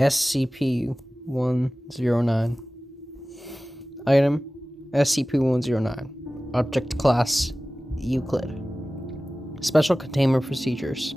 SCP 109. Item SCP 109. Object Class Euclid. Special Containment Procedures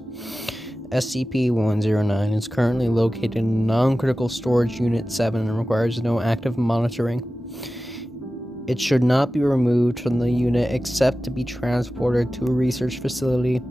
SCP 109 is currently located in Non Critical Storage Unit 7 and requires no active monitoring. It should not be removed from the unit except to be transported to a research facility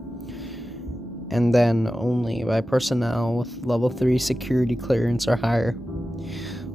and then only by personnel with level 3 security clearance or higher.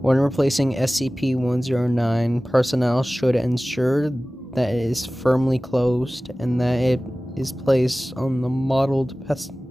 When replacing SCP 109, personnel should ensure that it is firmly closed and that it is placed on the modeled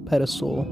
pedestal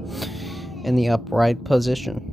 in the upright position.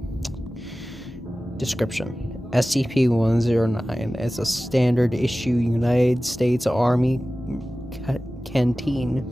Description SCP 109 is a standard issue United States Army ca- canteen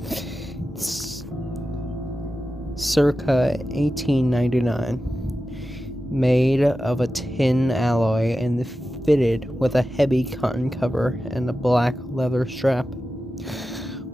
circa 1899, made of a tin alloy and fitted with a heavy cotton cover and a black leather strap.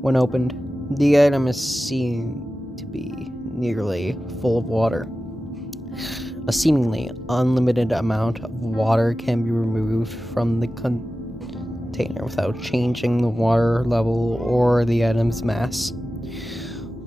When opened, the item is seen to be nearly full of water. A seemingly unlimited amount of water can be removed from the container without changing the water level or the item's mass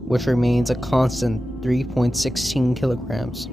which remains a constant 3.16 kilograms.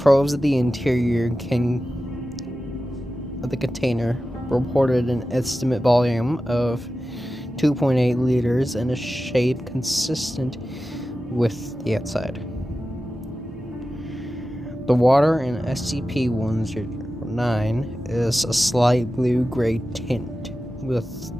Probes of the interior can of the container reported an estimate volume of 2.8 liters and a shape consistent with the outside. The water in SCP 109 is a slight blue gray tint with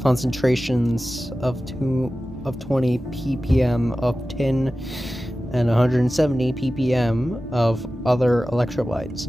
concentrations of two of 20 ppm of tin and 170 ppm of other electrolytes.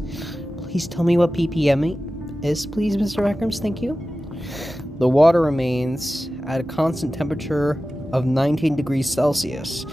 Please tell me what ppm is, please, Mr. Akrams. Thank you. The water remains at a constant temperature of 19 degrees Celsius,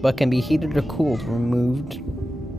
but can be heated or cooled removed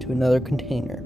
to another container.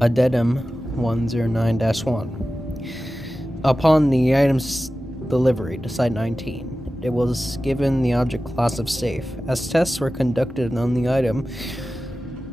Addendum 109 1. Upon the item's delivery to Site 19. It was given the object class of safe, as tests were conducted on the item,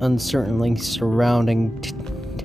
uncertainly surrounding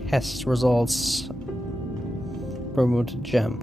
test results promoted gem.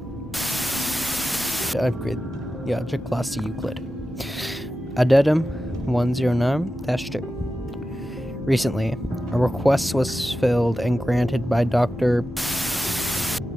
To upgrade the object class to Euclid. Addendum 109 2. Recently, a request was filled and granted by Dr.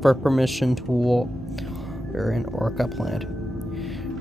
for permission to in Orca plant.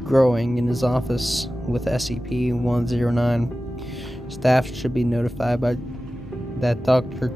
Growing in his office with SCP 109. Staff should be notified by that Dr.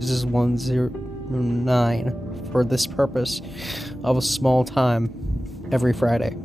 uses 109 for this purpose of a small time every Friday.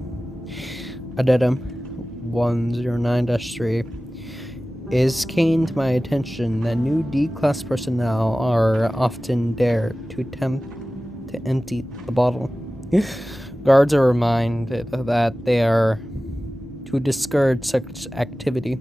Addendum 109 3 is came to my attention that new D class personnel are often there to attempt to empty the bottle. Guards are reminded that they are to discourage such activity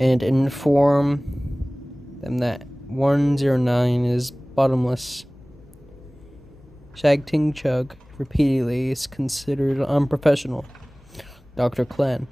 and inform them that 109 is bottomless. Shagting Chug repeatedly is considered unprofessional. Dr. Klen.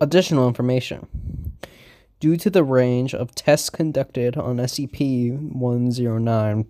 Additional information. Due to the range of tests conducted on SCP 109,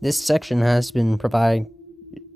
this section has been provided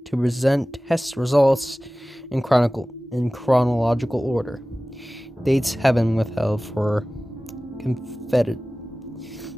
to present test results in chronicle in chronological order. Dates have been withheld for confed-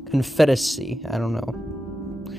confederacy. I don't know.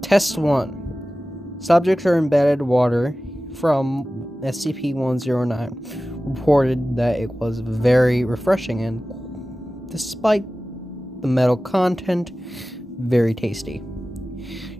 Test 1. Subjects are embedded water from SCP 109 reported that it was very refreshing and, despite the metal content, very tasty.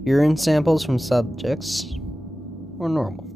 Urine samples from subjects were normal.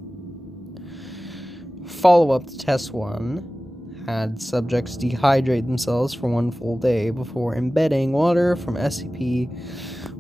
Follow up to test 1 had subjects dehydrate themselves for one full day before embedding water from SCP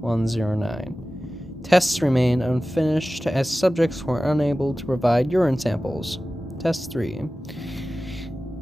109. Tests remain unfinished as subjects were unable to provide urine samples. Test 3.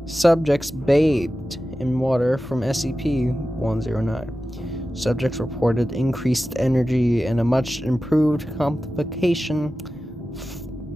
Subjects bathed in water from SCP 109. Subjects reported increased energy and a much improved complication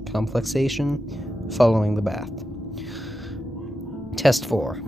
complexation following the bath. Test 4.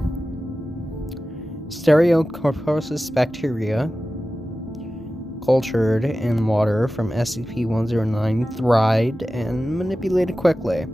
Stereocorphosis bacteria cultured in water from SCP 109 thrived and manipulated quickly.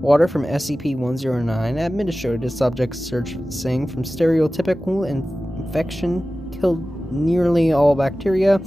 Water from SCP 109 administered to subjects surfacing from stereotypical infection killed nearly all bacteria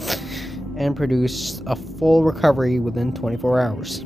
and produced a full recovery within 24 hours.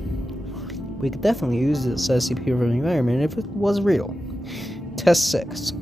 We could definitely use this SCP for the environment if it was real. Test 6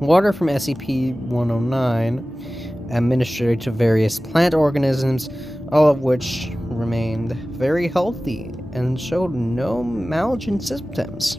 Water from SCP 109 administered to various plant organisms, all of which remained very healthy and showed no malgin symptoms.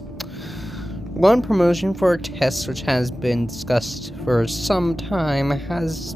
One promotion for a test which has been discussed for some time has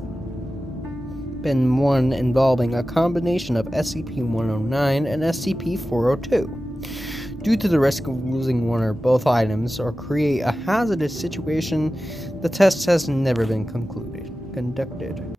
been one involving a combination of SCP 109 and SCP 402. Due to the risk of losing one or both items or create a hazardous situation, the test has never been concluded conducted